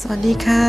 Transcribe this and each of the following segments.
สวัสดีค่ะ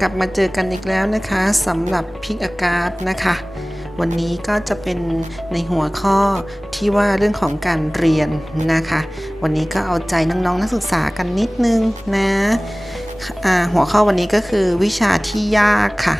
กลับมาเจอกันอีกแล้วนะคะสำหรับพิกอากาศนะคะ วันนี้ก็จะเป็นในหัวข้อที่ว่าเรื่องของการเรียนนะคะ วันนี้ก็เอาใจน้องๆนักศึกษากันนิดนึงนะอ่าหัวข้อวันนี้ก็คือวิชาที่ยากค่ะ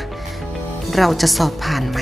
เราจะสอบผ่านไหม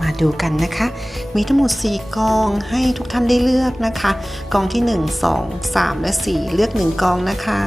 มาดูกันนะคะ มีทั้งหมด 4 กองให้ทุกท่านได้เลือกนะคะ กองที่ 1 2 3 และ 4 เลือก 1 กองนะคะ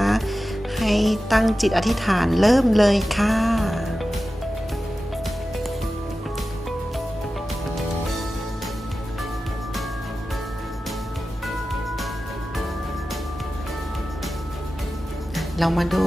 ให้ตั้งจิตอธิษฐานเริ่มเลยค่ะ เรามาดู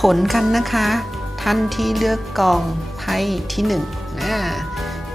ผลกันนะคะ ท่านที่เลือกกองไพ่ที่1นะ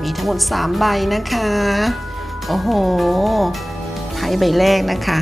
มีทั้งหมด 3 ใบนะคะ โอ้โห ไพ่ใบแรกนะคะ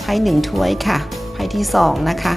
ไพ่หนึ่งถ้วยค่ะ ไพ่ที่ 2 นะคะ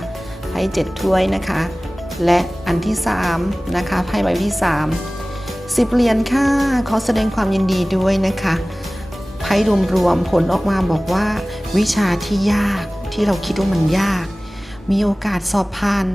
ไพ่เจ็ดถ้วยนะคะ และอันที่3นะคะไพ่ใบที่ 3 10เหรียญค่ะขอแสดงความยินดีด้วยนะคะไพ่รวมๆผลออกมาบอกว่า วิชาที่ยากที่เราคิดว่ามันยาก มีโอกาสสอบผ่าน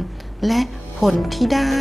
และผลที่ได้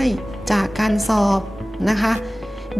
จากการสอบนะคะ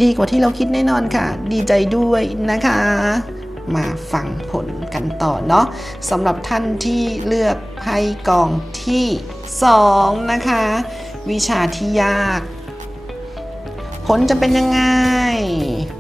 ดีกว่าที่เราคิดแน่นอนค่ะ ดีใจด้วยนะคะ มาฟังผลกันต่อเนาะสำหรับท่านที่เลือกไพ่กองที่ 2 นะคะ วิชาที่ยาก ผลจะเป็นยังไง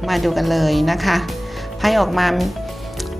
มาดูกันเลยนะคะไพ่ออกมา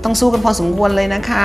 ต้องสู้กันพอสมควรเลยนะคะ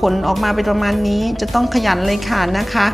ผลออกมาเป็นประมาณนี้จะต้องขยันเลยค่ะนะคะ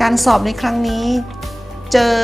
การสอบในครั้งนี้เจอ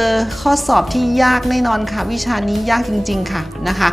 ข้อสอบที่ยากแน่นอนค่ะ วิชานี้ยากจริง ๆ ค่ะนะคะ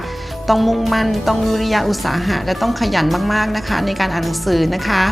ต้องมุ่งมั่น ต้องวิริยะอุตสาหะ และต้องขยันมากๆนะคะ ในการอ่านหนังสือนะคะ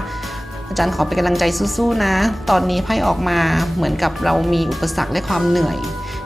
อาจารย์ขอเป็นกำลังใจสู้ๆนะ ตอนนี้ไพ่ออกมาเหมือนกับเรามีอุปสรรคและความเหนื่อย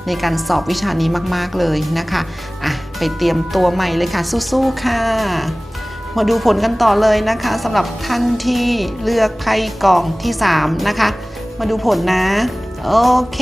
ในการสอบวิชานี้มากๆเลยนะคะอะไปเตรียมตัวใหม่เลยค่ะ สู้ๆค่ะ มาดูผลกันต่อเลยนะคะสำหรับท่านที่เลือกไพ่กองที่ 3 นะคะ มาดูผลนะ โอเค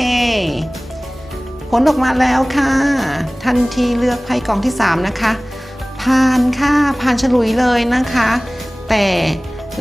ผลออกมาแล้วค่ะ ท่านที่เลือกไพ่กองที่ 3 นะคะ ผ่านค่ะผ่านฉลุยเลยนะคะ แต่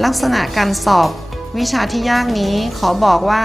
ลักษณะการสอบวิชาที่ยากนี้ขอบอกว่า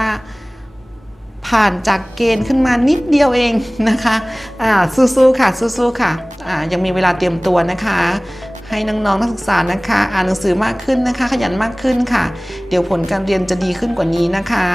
ผ่านจากเกณฑ์ขึ้นมานิดเดียวเองนะคะอ่าสู้ๆค่ะสู้ๆค่ะอ่ายังมีเวลาเตรียมตัวนะคะ ให้น้องๆนักศึกษานะคะ อ่านหนังสือมากขึ้นนะคะ ขยันมากขึ้นค่ะ เดี๋ยวผลการเรียนจะดีขึ้นกว่านี้นะคะ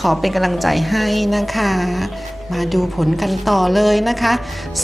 ขอเป็นกำลังใจให้นะคะ มาดูผลกันต่อเลยนะคะ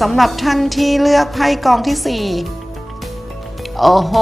สำหรับท่านที่เลือกไพ่กองที่ 4 โอ้โห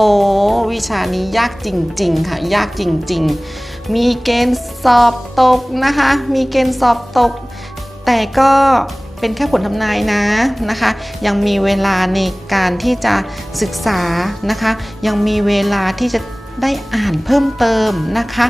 วิชานี้ยากจริง ๆ ค่ะ ยากจริง ๆ มีเกณฑ์สอบตกนะคะ มีเกณฑ์สอบตก แต่ก็เป็นแค่ผลทำนายนะนะคะ ยังมีเวลาในการที่จะศึกษานะคะ ยังมีเวลาที่จะได้อ่านเพิ่มเติมนะคะ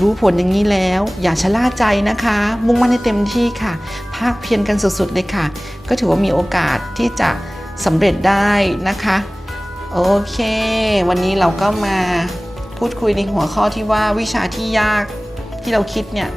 รู้ผลอย่างนี้แล้ว อย่าชะล่าใจนะคะ มุ่งมั่นให้เต็มที่ค่ะ ภาคเพียรกันสุดๆเลยค่ะ ก็ถือว่ามีโอกาสที่จะ สำเร็จได้นะคะ โอเค วันนี้เราก็มาพูดคุยในหัวข้อที่ว่าวิชาที่ยากที่เราคิดเนี่ย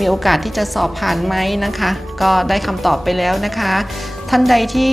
มีโอกาสที่จะสอบผ่านไหมนะคะ ก็ได้คำตอบไปแล้วนะคะ ท่านใดที่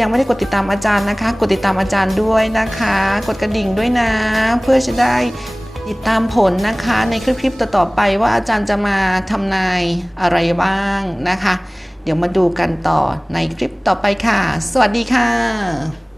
ยังไม่ได้กดติดตามอาจารย์นะคะ กดติดตามอาจารย์ด้วยนะคะ กดกระดิ่งด้วยนะ เพื่อจะได้ติดตามผลนะคะ ในคลิปๆต่อๆไปว่าอาจารย์จะมาทำนายอะไรบ้างนะคะ เดี๋ยวมาดูกันต่อในคลิปต่อไปค่ะ สวัสดีค่ะ